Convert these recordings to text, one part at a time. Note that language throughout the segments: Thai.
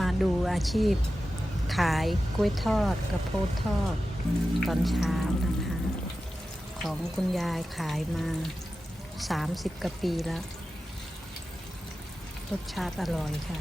มาดูอาชีพขายกล้วยทอดกระโพดทอดตอนเช้านะคะ ของคุณยายขายมา 30กว่าปีแล้ว รสชาติอร่อยค่ะ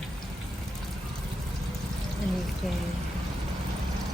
อันนี้แก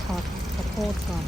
ทอดกระโพดก่อน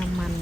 น้ำมัน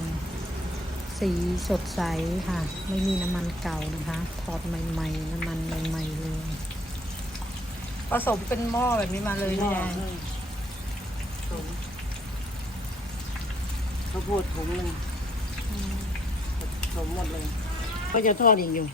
สีสดใสค่ะ ไม่มีน้ำมันเก่านะคะ ทอดใหม่ ๆ น้ำมัน ผสมเป็นหม้อแบบนี้มาเลยนะยายถุงข้าวโพดถุงหนึ่งผสมหมดเลย ก็จะทอดอีกอยู่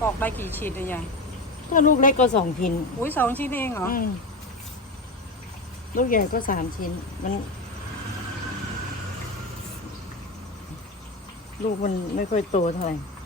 ปอกได้กี่ชิ้นเลยยายก็ลูกเล็กก็สองชิ้นอุ้ยสองชิ้นเองเหรออืมลูกใหญ่ก็สามชิ้น มัน ลูกมันไม่ค่อยโตเท่าไหร่น้อยอืม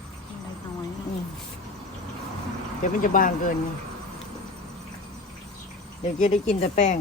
เดี๋ยวมันจะบางเกินไงเดี๋ยวจะได้กินแต่แป้ง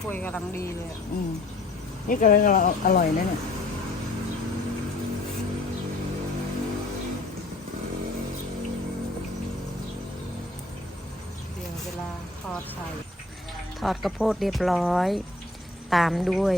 กล้วยกำลังดีเลยอะอืม นี่กำลังอร่อยนะเนี่ย เดี๋ยวเวลาทอดไข่ ทอดกระโพดเรียบร้อย ตามด้วย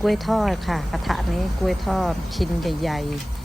กล้วยทอดค่ะ กระทะนี้กล้วยทอดชิ้นใหญ่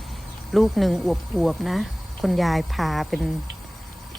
ๆ ลูกหนึ่งอวบๆนะคุณยายผ่าเป็น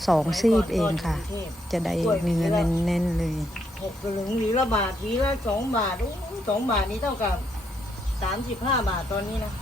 สองซีบเองค่ะ จะได้เนื้อแน่นๆเลยหกสลึงหวีละบาทหวีละสองบาทโอ้สองบาทนี้เท่ากับสามสิบห้าบาทตอนนี้นะ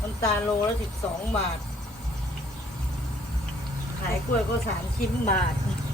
น้ำตาลโลละสิบสองบาท ขายกล้วยก็สามชิ้นบาทแต่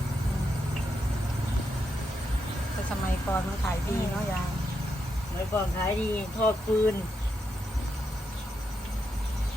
สมัยก่อนมันขายดีเนาะยายเมื่อก่อนขายดีทอดฟืน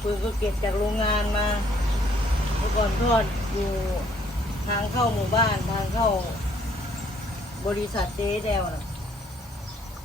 ฟืนก็เก็บจากโรงงานมาเมื่อก่อนทอดอยู่ทางเข้าหมู่บ้านทางเข้า บริษัทเจ๊แดวน่ะ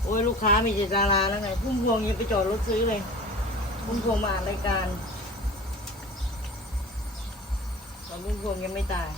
โอ้ยลูกค้ามีแต่ดาราแล้วไงพุ่มพวงยังไปจอดรถซื้อเลยพุ่มพวงมาอ่านรายการตอนพุ่มพวงยังไม่ตาย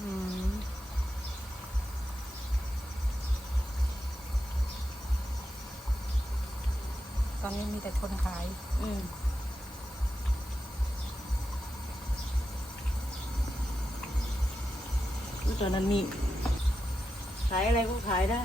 อืม อนนี้มีแต่คนขาย อืมอุ๊ยตอนนั้นมี ขายอะไรก็ขายได้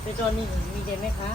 แต่ตอนนี้มีแต่แม่ค้า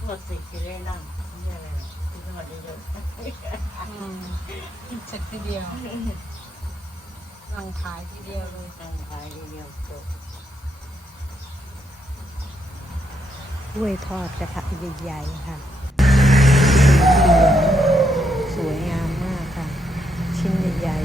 ทอดสิจะได้นั่งไม่ใช่อะไรหรอกที่ทอดเยอะอืมเสร็จทีเดียวนั่งขายทีเดียวเลยๆนั่งขายเดียวๆจบ กล้วยทอดกระทะใหญ่ๆค่ะสวยงามมากค่ะ ชิ้นใหญ่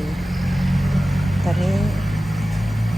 ๆ ตอนนี้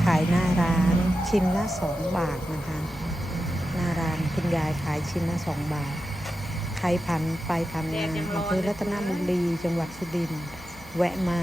ขายหน้าร้านชิ้นละสองบาทนะคะ หน้าร้านคุณยายขายชิ้นละสองบาท ใครพันไปพันมาอำเภอรัตนบุรีจังหวัดสุรินทร์แวะมา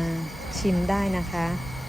ชิมได้นะคะ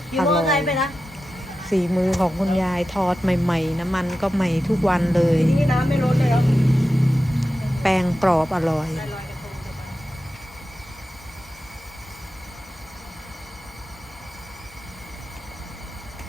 ขี่อเตอร์ไซค์ไปนะ ฝีมือของคุณยายทอดใหม่ๆ น้ำมันก็ใหม่ทุกวันเลยทีนี้น้ำไม่ลดเลยแล้วแป้งกรอบอร่อย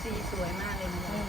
สีสวยมากเลยนะ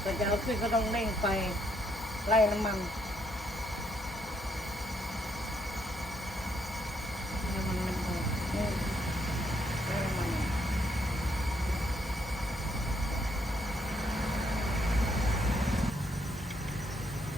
แต่จะเอาขึ้นก็ต้องเร่งไฟไล่น้ำมันมันมันออก อืมไล่น้ำมัน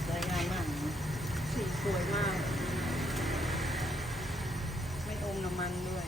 สวยงามมากนะ สีสวยมาก ไม่อมน้ำมันด้วย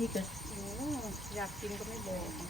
นี่ก็โอ้อยากกินก็ไม่บอกนะ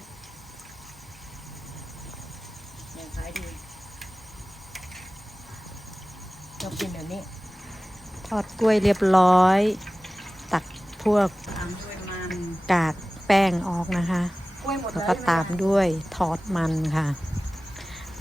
ยังขายดีชอบกินแบบนี้ ทอดกล้วยเรียบร้อย ตักพวกตามด้วยมันกากแป้งออกนะคะ กล้วยหมดแล้วก็ตามด้วยทอดมันค่ะ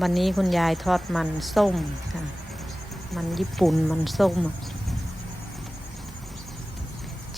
วันนี้คุณยายทอดมันส้มค่ะ มันญี่ปุ่นมันส้มอะ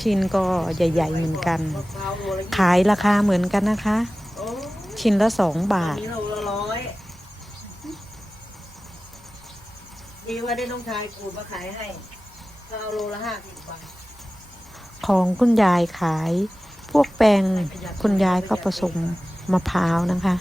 ชิ้นก็ใหญ่ ๆ เหมือนกันมะพร้าวโลละยี่สิบขายราคาเหมือนกันนะคะโอ้ยชิ้นละสองตบาอนทนี้โลละร้อยดีว่าได้น้องชายขูดมาขายให้ก็เอาโลละห้าสิบบาทของคุณยายขาย พวกแปลงคุณยายก็ผสมมะพร้าวนะคะ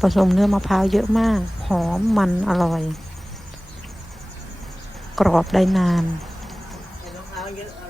ผสมเนื้อมะพร้าวเยอะมาก หอมมันอร่อย กรอบได้นานใส่มะพร้าวเยอะอ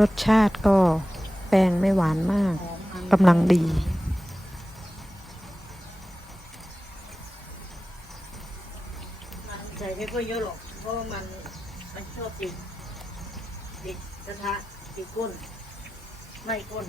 ร่อยรสชาติก็แป้งไม่หวานมากหอมมันกำลังดี มันใส่ไม่ค่อยเยอะหรอก เพราะว่ามันมันชอบติดติดกระทะติดก้น ไม่ก้น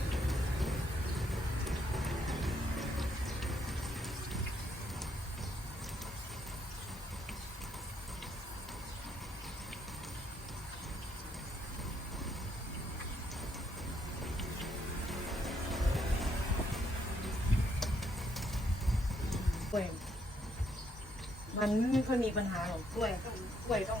มันไม่ค่อยมีปัญหาหรอกกล้วยต้องกล้วยต้อง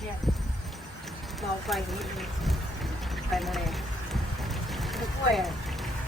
เนี่ยเราไฟนิดนึงไฟแมลงคือกล้วยอะ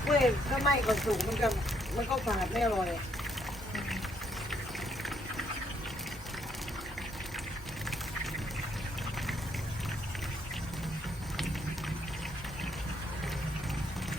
กล้วยถ้าไหม้ก่อนสุกมันก็มันก็ฝาดไม่อร่อย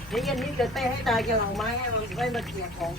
เดี๋ยวเย็นนี้เกิดไปให้ตาเกี่ยวหลังไม้ให้มันไว้มาเกี่ยของ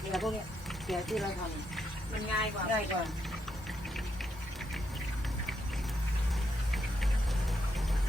เกี่ยพวกเนี้ยเกี่ยที่เราทำ มันง่ายกว่าง่ายกว่า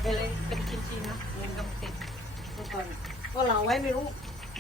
เป็นเลยเป็นชิ้นๆนะเงินกำติดเมื่อก่อนก็เราไว้ไม่รู้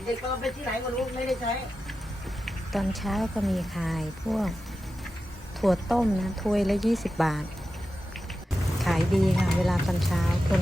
เด็กก็เอาไปที่ไหนก็รู้ไม่ได้ใช้ ตอนเช้าก็มีขายพวก ถั่วต้มนะถ้วยละยี่สิบบาท ขายดีค่ะ เวลาตอนเช้าคน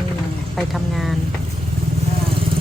ไปทำงาน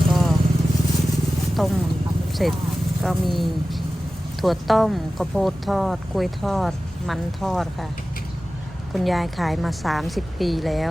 ก็ต้มเสร็จก็มี ถั่วต้มข้าวโพดทอด กล้วยทอด มันทอดค่ะ คุณยายขายมา 30 ปีแล้ว